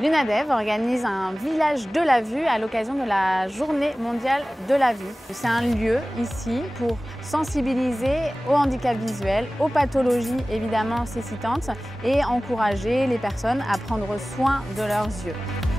L'UNADEV organise un village de la vue à l'occasion de la journée mondiale de la vue. C'est un lieu ici pour sensibiliser au handicap visuel, aux pathologies évidemment cécitantes et encourager les personnes à prendre soin de leurs yeux.